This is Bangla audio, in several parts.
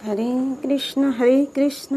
হরে কৃষ্ণ হরে কৃষ্ণ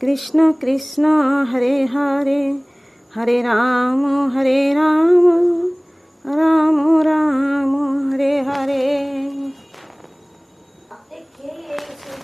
কৃষ্ণ কৃষ্ণ হরে হরে হরে রাম হরে রাম রাম রাম হরে হরে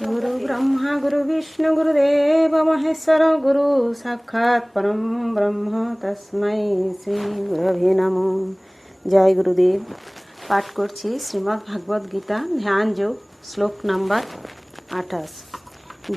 গুরু ব্রহ্মা গুরু বিষ্ণু গুরুদেব মহেশ্বর গুরু সাক্ষাৎ পরম ব্রহ্ম তস্মৈ শ্রী গুরবে নম জয় গুরুদেব পাঠ করছি শ্রীমদ্ ভাগবত গীতা ধ্যান যোগ শ্লোক নাম্বার আঠাশ।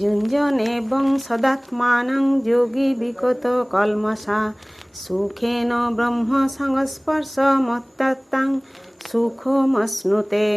যুঞ্জন এবং সদাত্মানং যোগী বিগত কলমসা সুখেন ব্রহ্ম সংস্পর্শ মত্তাং সুখমশ্নুতে।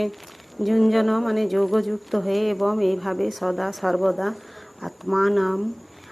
যুঞ্জন মানে যোগযুক্ত হয়ে এবং এইভাবে সদা সর্বদা আত্মানাম।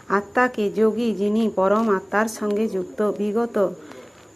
আত্মাকে যোগী যিনি পরম আত্মার সঙ্গে যুক্ত, বিগত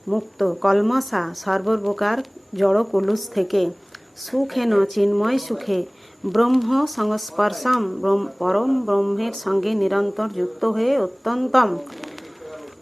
মুক্ত কলমসা সর্বপ্রকার জড় কুলুস থেকে সুখেন চিন্ময় সুখে ব্রহ্ম সংস্পর্শম পরম ব্রহ্মের সঙ্গে নিরন্তর যুক্ত হয়ে অত্যন্তম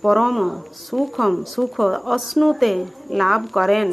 পরম সুখম সুখ অশ্নুতে লাভ করেন।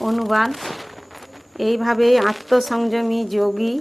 অনুবাদ, এইভাবে আত্মসংযমী যোগী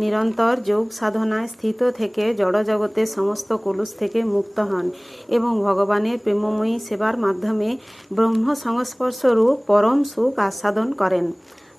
নিরন্তর যোগ সাধনায় স্থিত থেকে জড়জগতের সমস্ত কুলুস থেকে মুক্ত হন এবং ভগবানের প্রেমময়ী সেবার মাধ্যমে ব্রহ্ম সংস্পর্শ রূপ পরম সুখ আস্বাদন করেন।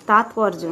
তাৎপর্য।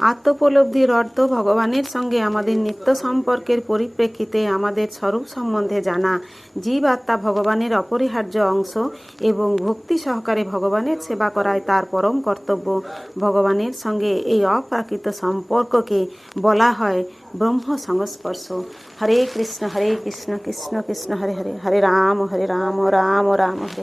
আত্মোপলব্ধির অর্থ ভগবানের সঙ্গে আমাদের নিত্য সম্পর্কের পরিপ্রেক্ষিতে আমাদের স্বরূপ সম্বন্ধে জানা। জীব আত্মা ভগবানের অপরিহার্য অংশ এবং ভক্তি সহকারে ভগবানের সেবা করায় তার পরম কর্তব্য। ভগবানের সঙ্গে এই অপ্রাকৃত সম্পর্ককে বলা হয় ব্রহ্ম সংস্পর্শ। হরে কৃষ্ণ হরে কৃষ্ণ কৃষ্ণ কৃষ্ণ, হরে হরে হরে রাম হরে রাম রাম রাম, হরে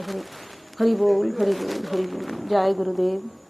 হরে। হরি বল হরি বল হরি বল। জয় গুরুদেব।